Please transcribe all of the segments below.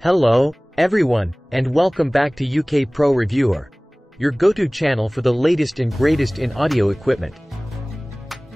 Hello, everyone, and welcome back to UK Pro Reviewer, your go-to channel for the latest and greatest in audio equipment.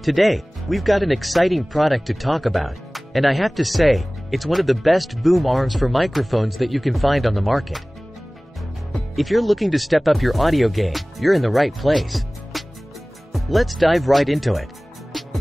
Today, we've got an exciting product to talk about, and I have to say, it's one of the best boom arms for microphones that you can find on the market. If you're looking to step up your audio game, you're in the right place. Let's dive right into it.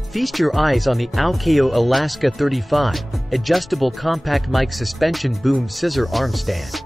Feast your eyes on the Aokeo Alaska 35, adjustable compact mic suspension boom scissor arm stand.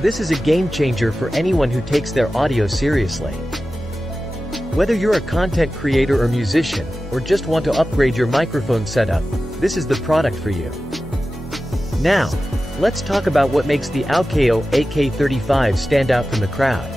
This is a game changer for anyone who takes their audio seriously. Whether you're a content creator or musician, or just want to upgrade your microphone setup, this is the product for you. Now, let's talk about what makes the Aokeo AK35 stand out from the crowd.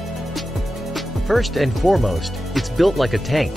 First and foremost, it's built like a tank.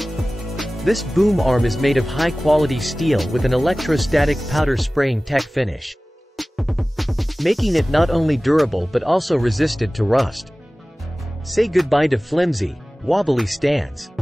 This boom arm is made of high-quality steel with an electrostatic powder spraying tech finish, making it not only durable but also resistant to rust. Say goodbye to flimsy, wobbly stands.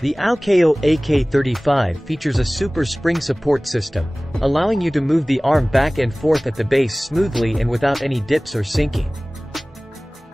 The Aokeo AK35 features a super spring support system, allowing you to move the arm back and forth at the base smoothly and without any dips or sinking.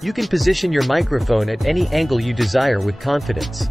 You can position your microphone at any angle you desire with confidence.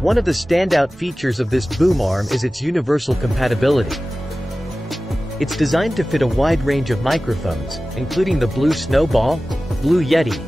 One of the standout features of this boom arm is its universal compatibility. It's designed to fit a wide range of microphones, including the Blue Snowball, Blue Yeti,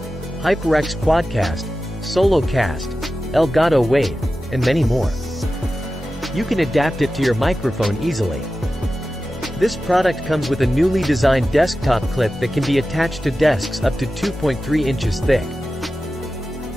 HyperX Quadcast, Solocast, Elgato Wave, and many more. You can adapt it to your microphone easily. This product comes with a newly designed desktop clip that can be attached to desks up to 2.3 inches thick.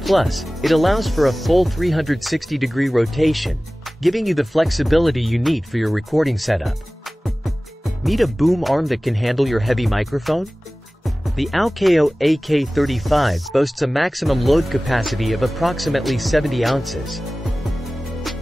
Plus, it allows for a full 360 degree rotation, giving you the flexibility you need for your recording setup. Need a boom arm that can handle your heavy microphone? The Aokeo AK35 boasts a maximum load capacity of approximately 70 ounces.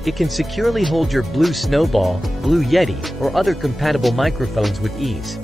It can securely hold your Blue Snowball, Blue Yeti, or other compatible microphones with ease.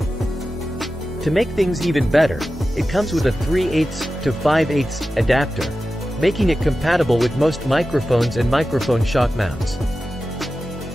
To make things even better, it comes with a 3 8 to 5 8 adapter, making it compatible with most microphones and microphone shock mounts.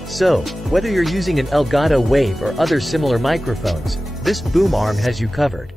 So, whether you're using an Elgato Wave or other similar microphones, this boom arm has you covered.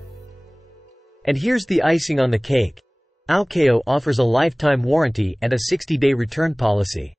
And here's the icing on the cake. Aokeo offers a lifetime warranty and a 60-day return policy.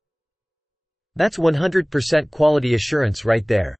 That's 100% quality assurance right there.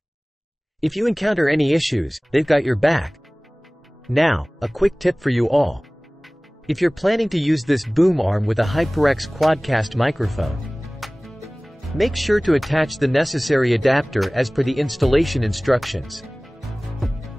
If you encounter any issues, they've got your back. Now, a quick tip for you all. If you're planning to use this boom arm with a HyperX Quadcast microphone, make sure to attach the necessary adapter as per the installation instructions.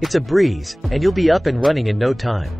It's a breeze, and you'll be up and running in no time.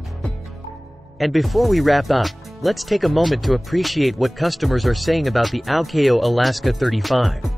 And before we wrap up, let's take a moment to appreciate what customers are saying about the Aokeo Alaska 35.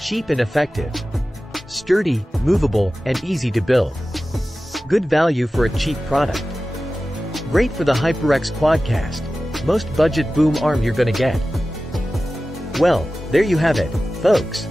Cheap and effective. Sturdy, movable, and easy to build. Good value for a cheap product. Great for the HyperX Quadcast. Most budget boom arm you're gonna get. Well, there you have it, folks.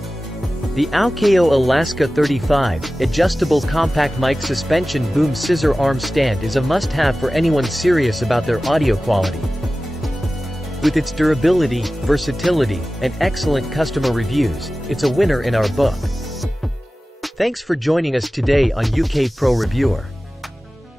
The Aokeo Alaska 35 adjustable compact mic suspension boom scissor arm stand is a must-have for anyone serious about their audio quality. With its durability, versatility, and excellent customer reviews, it's a winner in our book. Thanks for joining us today on UK Pro Reviewer.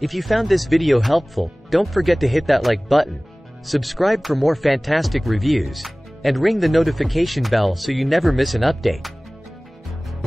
If you found this video helpful, don't forget to hit that like button, subscribe for more fantastic reviews, and ring the notification bell so you never miss an update.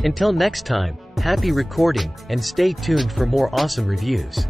Until next time, happy recording, and stay tuned for more awesome reviews.